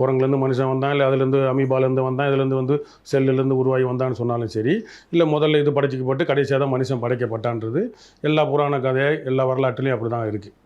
குரங்குலேருந்து மனுஷன் வந்தான் இல்லை அதுலேருந்து அமீபாலேருந்து வந்தான் இதுலேருந்து வந்து செல்லுலேருந்து உருவாகி வந்தான்னு சொன்னாலும் சரி இல்லை முதல்ல இது படைச்சிக்கப்பட்டு கடைசியாக தான் மனுஷன் படைக்கப்பட்டான்றது. எல்லா புராண கதை எல்லா வரலாற்றுலையும் அப்படி தான் இருக்குது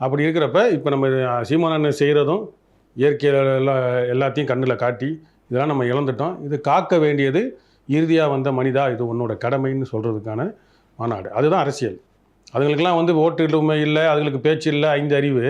அப்படி இருக்கிறப்ப இப்போ நம்ம சீமானன் செய்கிறதும் இயற்கையில் எல்லா எல்லாத்தையும் கண்ணில் காட்டி இதெல்லாம் நம்ம இழந்துட்டோம். இது காக்க வேண்டியது இறுதியாக வந்த மனிதா இது உன்னோட கடமைன்னு சொல்கிறதுக்கான மாநாடு. அதுதான் அரசியல். அதுங்களுக்கெல்லாம் வந்து ஓட்டு இல்லை அதுங்களுக்கு பேச்சு இல்லை ஐந்து அறிவு.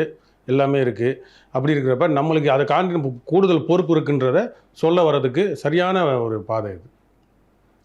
எல்லாமே இருக்குது அப்படி இருக்கிறப்ப நம்மளுக்கு அதை காண்டி கூடுதல் பொறுப்பு இருக்குன்றத சொல்ல வர்றதுக்கு சரியான ஒரு பாதை இது.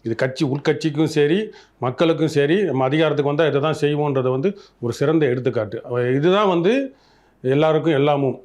இது கட்சி உள்கட்சிக்கும் சரி மக்களுக்கும் சரி நம்ம அதிகாரத்துக்கு வந்தால் இதை தான் செய்வோன்றதை வந்து ஒரு சிறந்த எடுத்துக்காட்டு. இதுதான் வந்து எல்லாருக்கும் எல்லாமும்.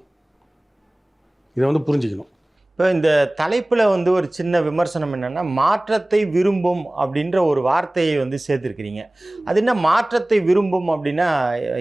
இதை வந்து புரிஞ்சுக்கணும். இப்போ இந்த தலைப்பில் வந்து ஒரு சின்ன விமர்சனம் என்னன்னா மாற்றத்தை விரும்பும் அப்படின்ற ஒரு வார்த்தையை வந்து சேர்த்துருக்கிறீங்க. அது என்ன மாற்றத்தை விரும்பும் அப்படின்னா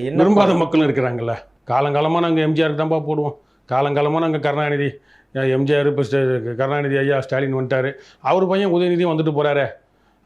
என்ன விரும்பாத மக்களும் இருக்கிறாங்கல்ல. காலங்காலமாக நாங்கள் எம்ஜிஆருக்கு தான்ப்பா போடுவோம். காலங்காலமாக நாங்கள் கருணாநிதி எம்ஜிஆர் இப்போ கருணாநிதி ஐயா ஸ்டாலின் வந்துட்டார். அவர் பையன் உதயநிதியும் வந்துட்டு போகிறாரே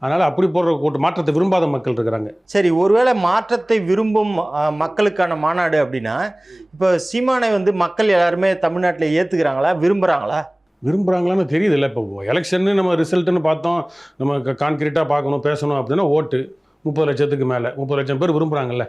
அதனால் அப்படி போடுற கூட்டம் மாற்றத்தை விரும்பாத மக்கள் இருக்கிறாங்க. சரி ஒருவேளை மாற்றத்தை விரும்பும் மக்களுக்கான மாநாடு அப்படின்னா இப்போ சீமானை வந்து மக்கள் எல்லாருமே தமிழ்நாட்டில் ஏற்றுக்கிறாங்களா விரும்புகிறாங்களா விரும்புகிறாங்களான்னு தெரியுது இல்லை இப்போ எலெக்ஷன்னு நம்ம ரிசல்ட்டுன்னு பார்த்தோம். நம்ம கான்கிரீட்டாக பார்க்கணும் பேசணும் அப்படின்னா ஓட்டு. முப்பது லட்சத்துக்கு மேலே முப்பது லட்சம் பேர் விரும்புகிறாங்கல்ல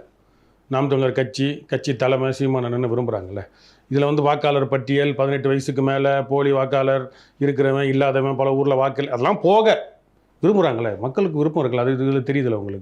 நாம் தமிழர் கட்சி கட்சி தலைமை சீமானன்னு விரும்புகிறாங்கல்ல இதில் வந்து வாக்காளர் பட்டியல் பதினெட்டு வயசுக்கு மேலே போலி வாக்காளர் இருக்கிறவன் இல்லாதவன் பல ஊரில் வாக்கள் அதெல்லாம் போக விரும்புகிறாங்களே மக்களுக்கு விருப்பம் இருக்குல்ல அது இதில் தெரியுதுல்ல உங்களுக்கு?